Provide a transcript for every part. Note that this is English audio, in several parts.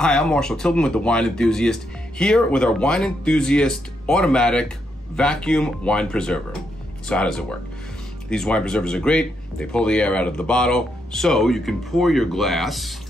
Hi, I'm Marshall Tilden with The Wine Enthusiast, here with our Wine Enthusiast automatic vacuum wine preserver. So, how does it work? These wine preservers are great. They pull the air out of the bottle, so you can pour your glass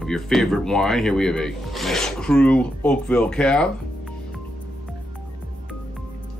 of your favorite wine. Here we have a nice Cru Oakville Cab.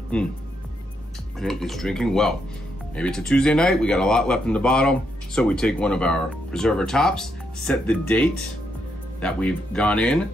Mm. And it is drinking well. Maybe it's a Tuesday night, we got a lot left in the bottle. So we take one of our preserver tops, set the date that we've gone in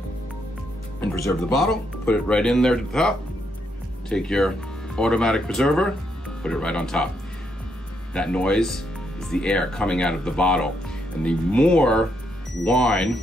and preserve the bottle, put it right in there to the top. Take your automatic preserver, put it right on top. That noise is the air coming out of the bottle. And the more wine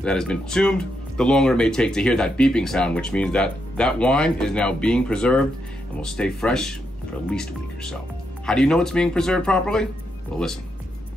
that has been consumed, the longer it may take to hear that beeping sound, which means that that wine is now being preserved and will stay fresh for at least a week or so. How do you know it's being preserved properly? Well, listen.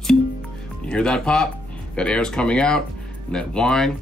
You hear that pop, that air is coming out, and that wine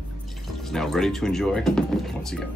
is now ready to enjoy once again.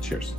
Cheers.